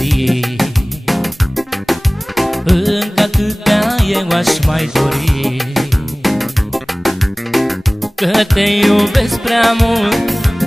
dat pe zi. Încă atâtea eu aș mai dori. Că te iubesc prea mult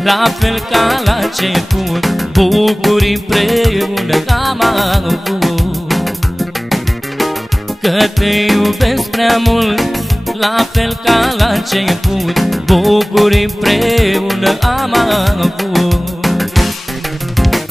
La fel ca la început. Bucuri împreună am avut. Că te iubesc prea mult La fel ca la început. Bucuri împreună am avut.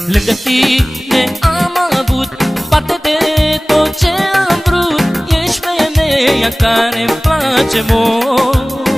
Lângă tine am avut parte de tot ce am vrut. Ești femeia care-mi place mult.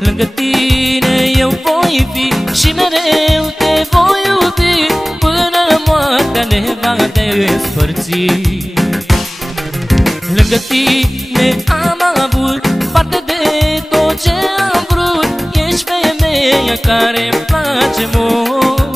Lângă tine eu voi fi și mereu te voi iubi. Până moartea ne va despărți. Lângă tine am avut parte de tot ce am vrut. Ești femeia care-mi place mult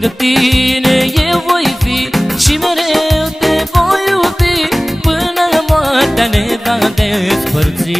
Lângă tine eu voi fi și mereu te voi iubi. Până moartea ne va despărți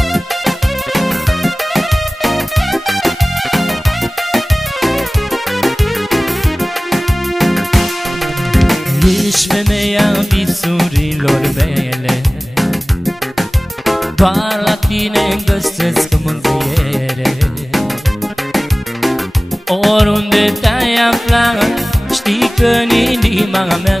inima mea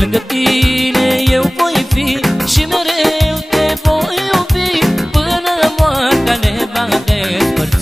Lângă tine eu voi fi și mereu te voi iubi. Până moartea ne va despărți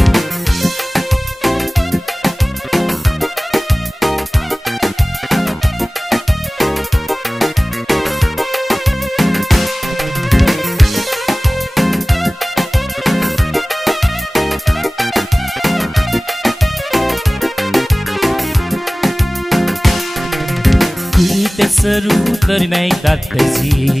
sărutări mi-ai dat pe zi.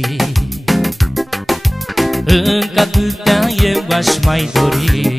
Încă atâtea eu aș mai dori.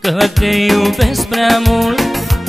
Că te iubesc prea mult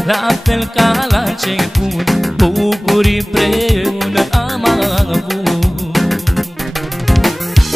La fel ca la început. Bucuri împreună am avut.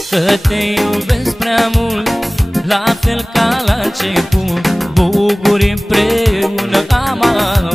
Că te iubesc prea mult La fel ca la început. Bucuri împreună am femeia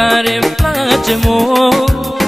care îmi place mult.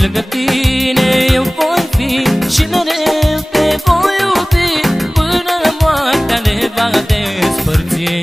Lângă tine eu voi fi și mereu te voi iubi. Până moartea ne va despărți.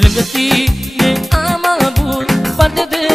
Lângă tine am avut parte de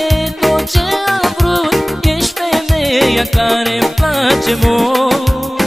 tot ce am vrut. Ești femeia care îmi place mult.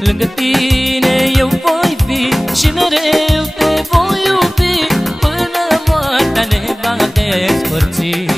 Lângă tine eu voi fi și mereu te voi iubi despărți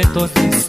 trezesc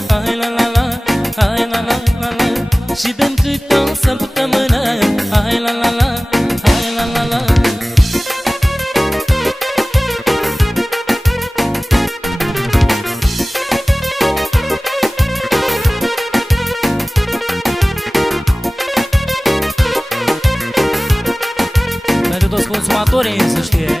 toți consumatorii să știe.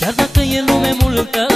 Chiar dacă e lume multă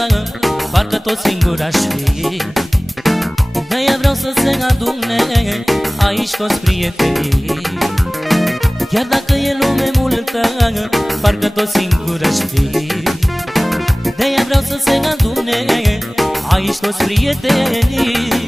Parcă tot singur aș fi. De-aia vreau să se adune Aici toți prietenii. Chiar dacă e lume multă Parcă tot singur aș fi. De-aia vreau să se adune Aici toți prietenii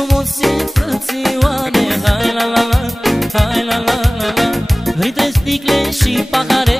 Ce frumos e frățioare Hai la la la, hai la la la la. Printre sticle și pahare.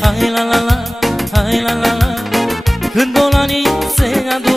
Hai la la la, hai la la la. Când bolanii se adună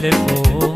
telefon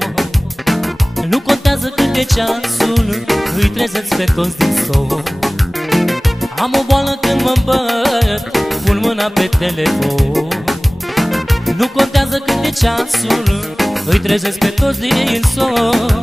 Nu contează cât e ceasul Îi trezesc pe toți din somn Am o boală când mă îmbăt Pun mâna pe telefon. Nu contează cât e ceasul Îi trezesc pe toți din somn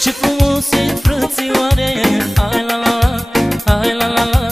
Ce frumos e frățioare Hai la la la, hai la la la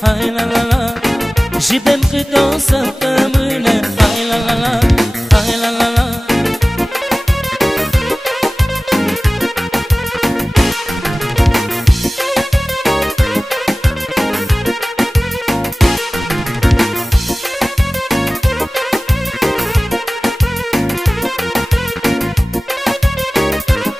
hai la la la. Și bem câte o săptămână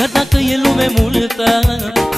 Chiar dacă e lume multă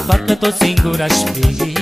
Parcă tot singur aș fi.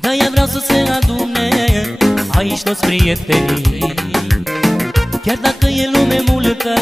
De-aia vreau să se adune Aici toți prietenii. Chiar dacă e lume multă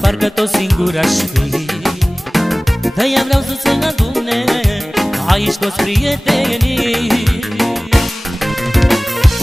Parcă tot singur aș fi. De-aia vreau să se adune Aici toți prietenii.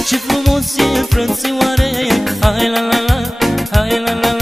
Ce frumos e frățioare Hai la la la, hai la la la Printre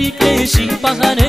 sticle și pahare.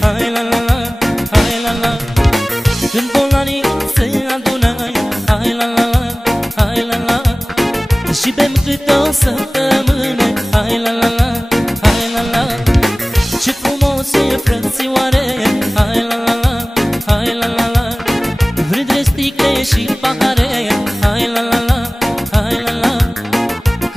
Hai la la la, hai la la. Când bolanii se adună Hai la la la, hai la la. Și bem câte o săptămână Hai la la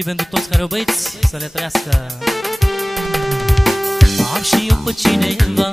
și pentru toți care o băiți să le trăiască. Am și eu pe cineva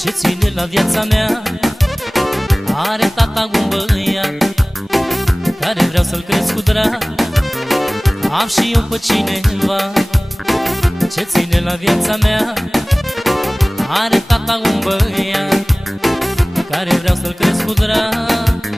ce ține la viața mea Are tata un băiat care vreau să-l cresc cu drag Am și eu pe cineva ce ține la viața mea Are tata un băiat care vreau să-l cresc cu drag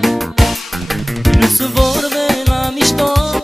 Nu sunt vorbe la mișto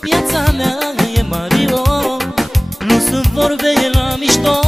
Viața mea e Mario. Nu sunt vorbe la mișto.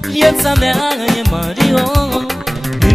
Viața mea e Mario.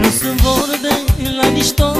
Nu sunt vorbe la mișto.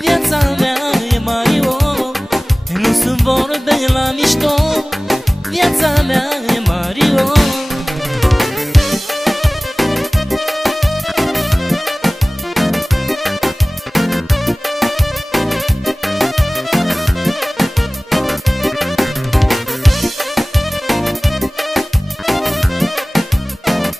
Viața mea e Mario. Nu sunt vorbe la mișto. Viața mea e Mario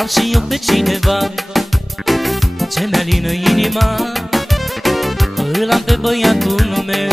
Am și eu pe cineva Ce mi-alină inima. Îl am pe băiatul meu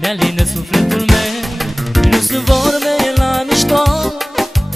Mi-alină sufletul meu. Nu sunt vorbe la mișto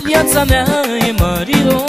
Viața mea e Mario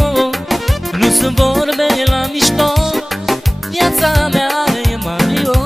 Nu sunt vorbe la mișto Viața mea e Mario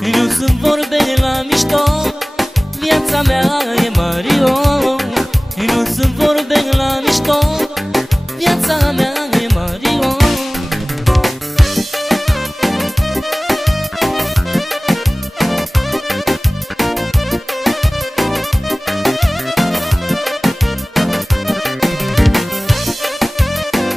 Nu sunt vorbe la mișto Viața mea e Mario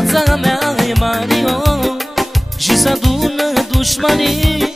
Viața mea e Mario Și să adună dușmanii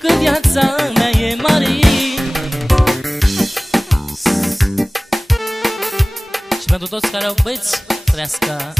Că viața mea e Mario Și pentru toți care au băieți Trăiască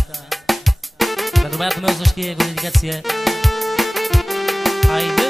Pentru băiatul meu să știe cu dedicație. Haide!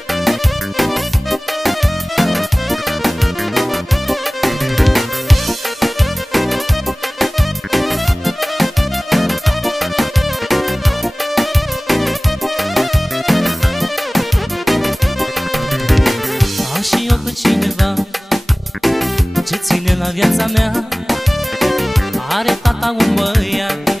Are tata un băiat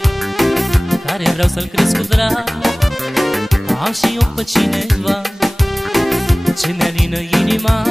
Care vreau să-l cresc cu drag. Am și eu pe cineva Ce mi-alină inima.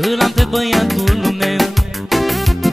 Îl am pe băiatul meu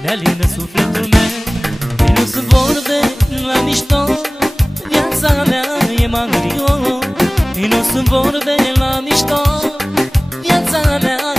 Mi-alină sufletul meu. Nu sunt vorbe la mișto Viața mea e Mario Nu sunt vorbe la mișto Viața mea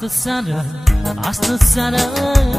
Astă seară, astă seară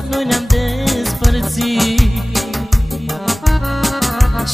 Noi ne-am despărțit.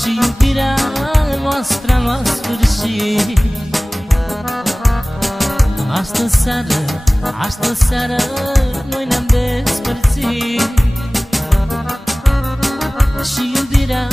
Și iubirea noastră a luat sfârșit. Astă seară, astă seară Noi ne-am despărțit. Și iubirea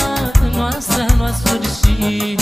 noastră a luat sfârșit.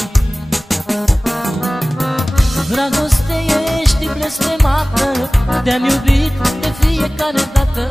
Dragoste e blestemată Te-am iubit de fiecare dată.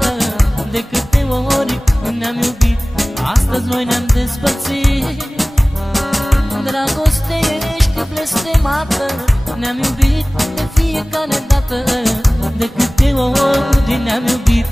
De câte ori ne-am iubit Astăzi noi ne-am despărțit. Dragoste ești blestemată Ne-am iubit de fiecare dată. De câte ori ne-am iubit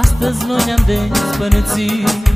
Astăzi noi ne-am despărțit.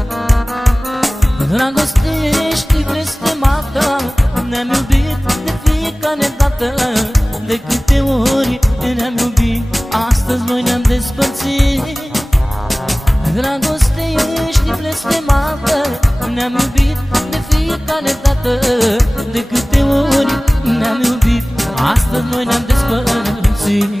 assim.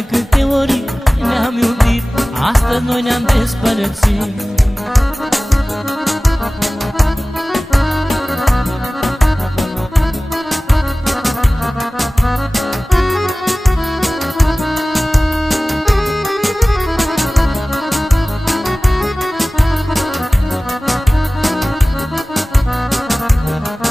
De câte ori ne-am iubit Astăzi noi ne-am despărțit.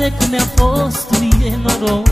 vise cum mi-a fost mie noroc,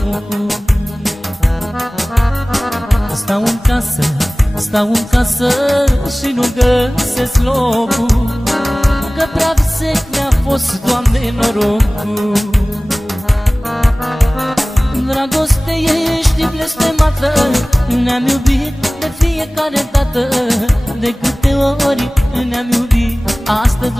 Stau în casă, stau în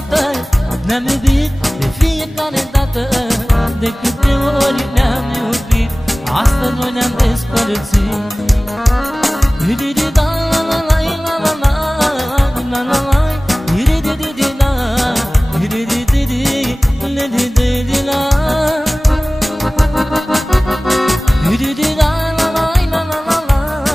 blestemată Ne-am iubit de fiecare dată De câte ori ne-am iubit Astăzi noi ne-am despărțit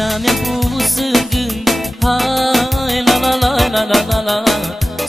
Așa mi-am pus în gând Hai la la la la la la la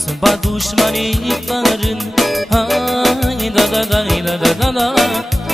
Să-mi bat dușmanii pe rând Hai da da da da da da da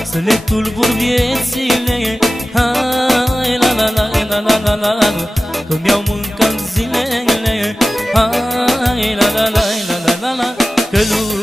Să le tulbur viețile Hai la la la la la la la Că mi-au mâncat zilele Hai la la la la la la la Că lumea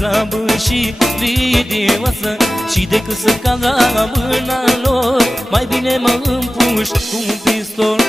slabă și vidioasă Și decât să cad la mâna lor Mai bine mă împuși cu un pistol.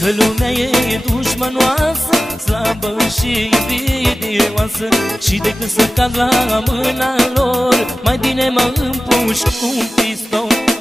Că lumea e dușmănoasă Slabă și vidioasă Și decât să cad la mâna lor Mai bine mă împuși cu un pistol.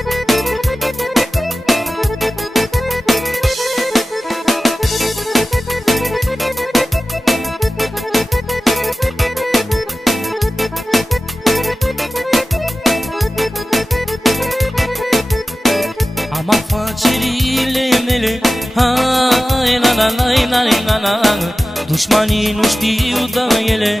la la Dușmanii nu știu de ele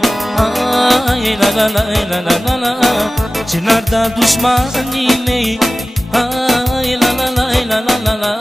Ai la la la la la la la Ce n-ar da dușmanii mei Ai la la la la la la la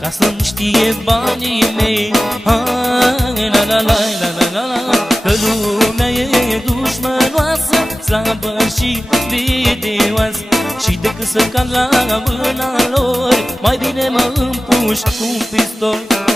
Ca să nu știe banii mei Ai la la la la la la la Că lumea e dușmănoasă Slabă și videoasă Și decât să cad la mâna lor Mai bine mă împuși cu un pistol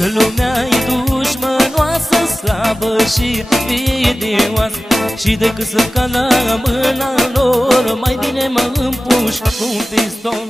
Că lumea e dușmănoasă Slabă și vidioasă Și decât să cad la mâna lor Mai bine mă împuș cu un pistol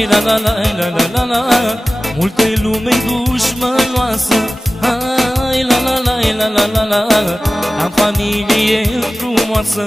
Hai, la la la la la la la Multe lume dușmănoasă Hai, la la la la la la la Am familie frumoasă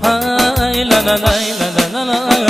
Hai, la la la la la la la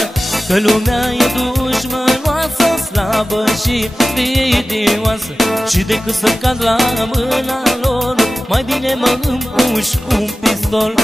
Că lumea e dușmănoasă Slabă și vidioasă Și decât să cad la mâna lor Mai bine mă împuș cu un pistol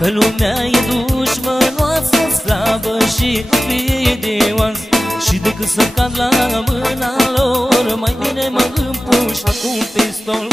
Că lumea e dușmănoasă Slabă și vidioasă Și decât să cad la mâna lor Mai bine mă împuș cu un pistol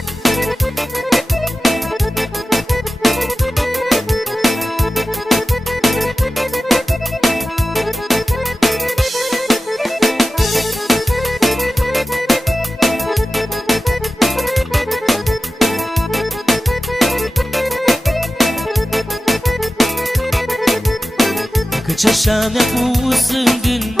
Căci așa mi-a pus în gând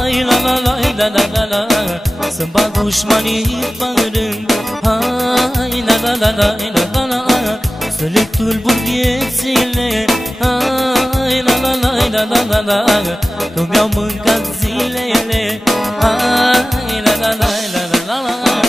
Ai, la la la la la la la Să-mi bag dușmanii pe rând Ai, la la la la la la la Să le tulbur viețile Ai, la la la la la la la Că mi-au mâncat zilele Ai, la la la la la la la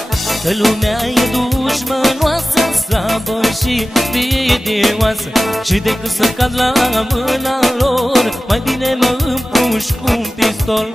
Că lumea e dușmănoasă Slabă și vidioasă Și decât să cad la mâna lor Mai bine mă împuș cu un pistol.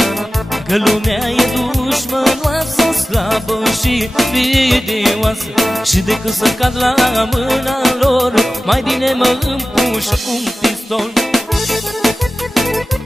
Că lumea e dușmănoasă Slabă și vidioasă Și decât să cad la mâna lor Mai bine mă împuș cu un pistol.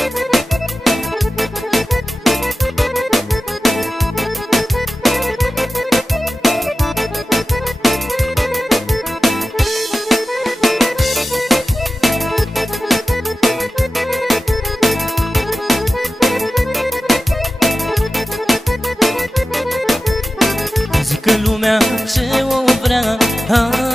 iubesc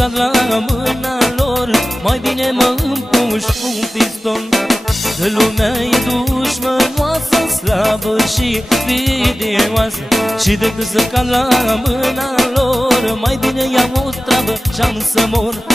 cad la mâna lor Mai bine mă împuș cu un pistol Că lumea e dușmănoasă Slabă și vidioasă Și decât să cad la mâna lor Mai bine iau o treabă și-am să mor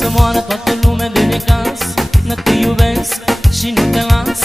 să moară toată lumea de necas N te iubesc și nu te las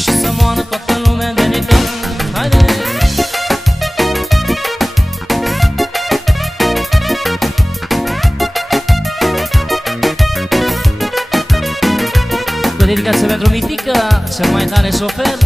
Și să moară toată lumea de necas Haide! Dedicație pentru Mitica, cel mai tare sofer.